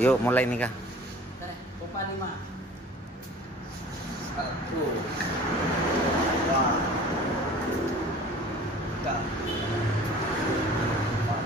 Yuk mulai nih kak. Lima. Satu, dua, tiga, empat,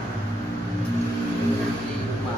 lima.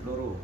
Peluru.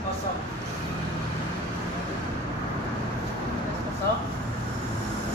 Kosong. Kosong.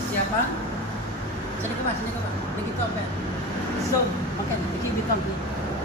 Siapa? Sini ke sini ke mas. Begitu apa? Zoom, makan. Bikin bintang ni.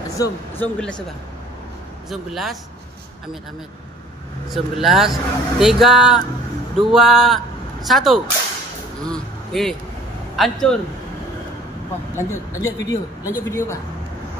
Zoom, zoom gelas juga. Zoom gelas. Amit, amit. Zoom gelas. Tiga, dua, satu. Hmm. Eh, hancur. Oh, lanjut, lanjut video, lanjut video pak.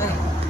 Eh.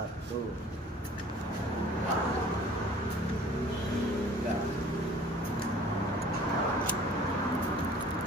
Satu, tiga,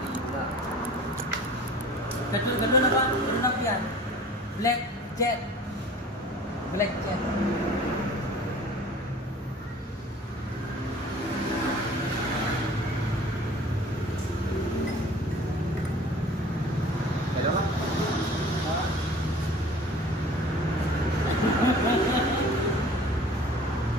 lima. Kedua kedua apa? Kedua apa? Black Jet. Black Jet.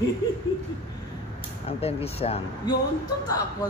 Anten pisang. Yo, itu tak apa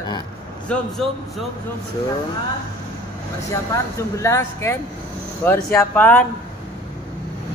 Ah. Zoom, zoom, zoom, zoom. Zoom. Persiapan. Zoom gelas, kan? Persiapan.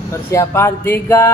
Persiapan, tiga,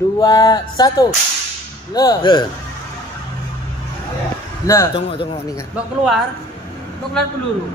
dua, satu. Le. Le. Le. Tunggu tunggu nih kak. Bawa keluar. Bawa keluar peluru.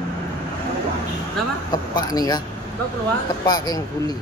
Nama? Tepak nih kak. Bawa keluar. Tepak yang kuli.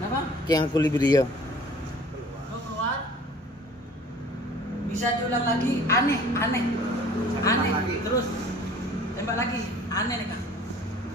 Nama? Ke yang kuli beliau. Bawa keluar. Bisa diulang lagi. Aneh, aneh. Aneh. Terus. Tembak lagi. Aneh nih kak.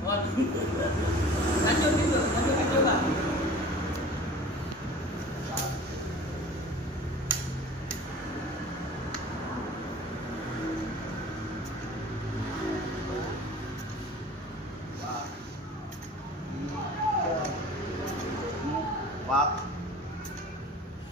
Lanjut gitu. Lanjut gitu kak.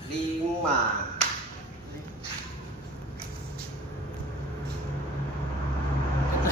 lima.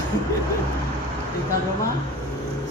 Kita rumah.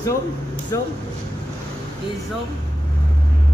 Zoom, zoom. Di zoom.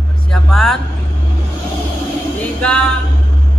Persiapan. Tiga,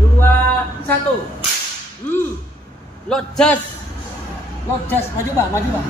dua, satu. Hmm. Just. Load just. Maju bang, maju. Maju bang.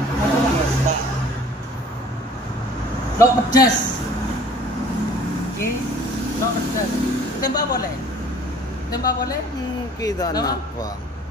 Load just. Oke. Load just. Tembak boleh? Tembak boleh? Hmm, kita Nama?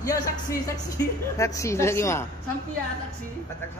Ya saksi, saksi. Saksi lagi mah. Sampai ya saksi.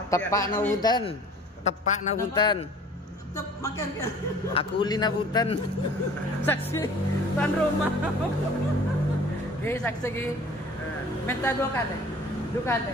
Tepak nabutan. Tepak nabutan. Tetap makan kan. Aku uli nabutan. saksi tuan rumah eh saksi ki minta dua kali dua kali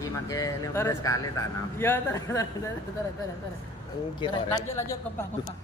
Ki make Taruh. kali tanam. ya tarik tarik tarik tarik tarik Oke, lanjut lanjut kepang kepang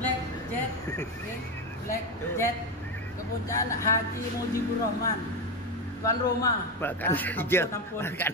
black jet Oke. black jet kebun jalan Haji Mujibur Rahman tuan rumah Makan Ah, aja. ampun, ampun. Makan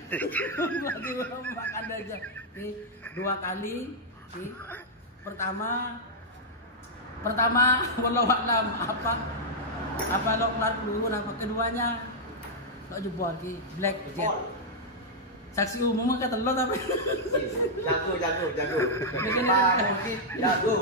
Mujibur Rahman makan aja Oke. dua kali Oke. pertama pertama walau alam apa apa lo kelar peluru apa keduanya lo jebol ki black jet saksi umum kata lo tapi Jago, jago, jago. Bukit, jago.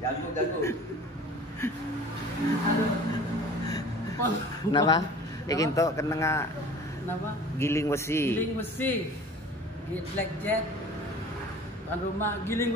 Jago, jago. Aduh Pol. Kenapa? Yakin to kena nga kenapa giling wesi. giling besi Gi- black jet tuan rumah giling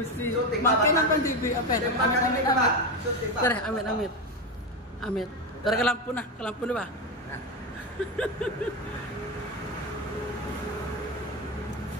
makin Pak. apa TV apa amit ini, Pak. amit Syuting, Pak. Tere, amit amit amit Tere ke lampu nah ke lampu nih pak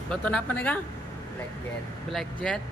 Baton apa nih kang? Black jet. Black jet.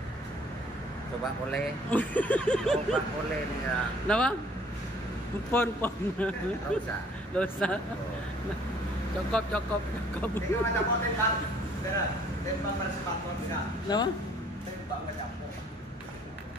Coba boleh. Coba boleh nih ya. Nama? Pon pon. Usah. Dosa. Cokop cokop cokop. Tinggal macam mau tembak. Tembak sepatu. Enggak. Nama? Tembak macam.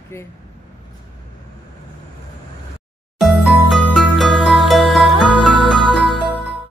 Oke.